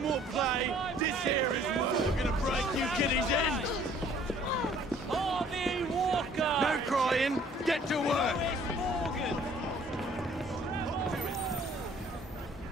more play. This here is where we're gonna break you kiddies' end. Harvey Walker! No crying. Get to work.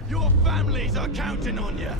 Your families are counting on you.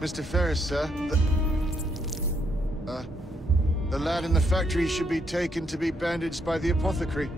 Mr. Ferris, sir. The... The lad in the factory should be taken to be bandaged by the apothecary.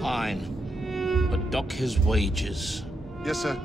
Fine. But dock his wages. Yes, sir.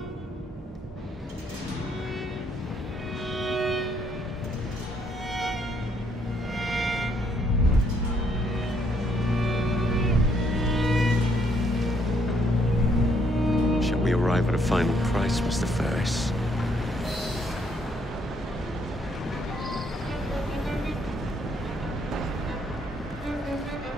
Shall we arrive at a final price, Mr. Ferris?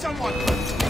Someone!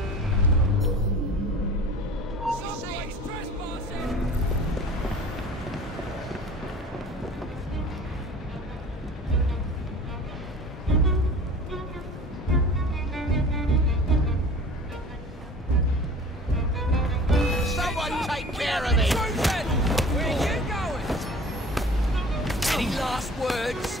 Any last words?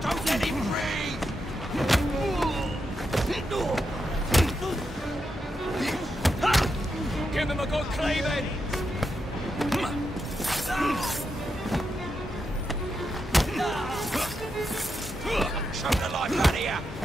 Don't let him breathe! Give him a good cleaving! Show the life out of here!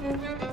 Mm-hmm.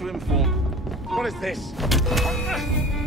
What is this?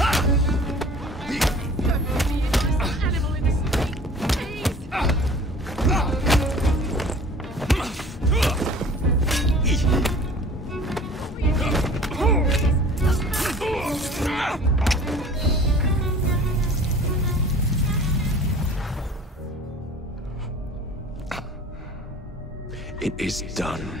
Is done.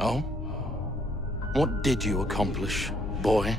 Oh? What did you accomplish, boy?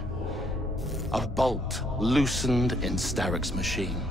A bolt loosened in Starrick's machine.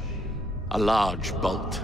A large bolt.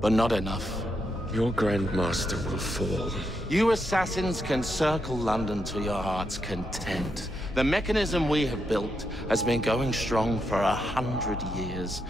but not enough. Your Grandmaster will fall. You assassins can circle London to your heart's content. The mechanism we have built has been going strong for a hundred years,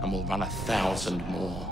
and will run a thousand more.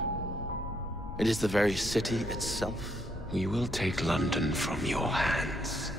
It is the very city itself. We will take London from your hands.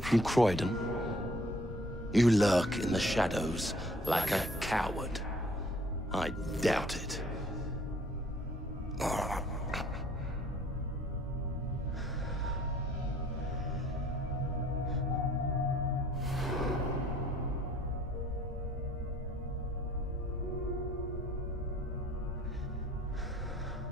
From Croydon, you lurk in the shadows like a coward. I doubt it.